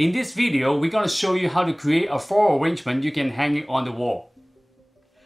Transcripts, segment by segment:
In this video, we're going to show you how to create a floral arrangement you can hang it on the wall.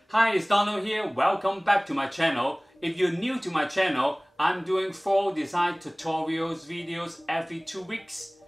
Hi, it's Donald here. Welcome back to my channel. If you're new to my channel, I'm doing floral design tutorials videos every two weeks.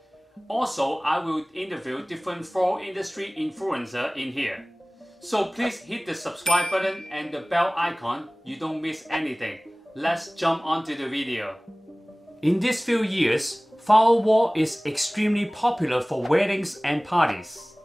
Also, I will interview different floral industry influencer in here. So please hit the subscribe button and the bell icon, you don't miss anything. Let's jump onto the video. In these few years, flower wall is extremely popular for weddings and parties.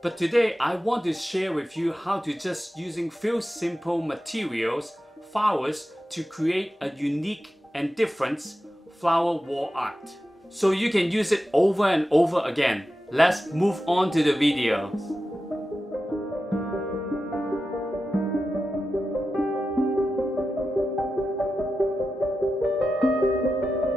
But today I want to share with you how to just using few simple materials, flowers to create a unique and different flower wall art. So you can use it over and over again. Let's move on to the video.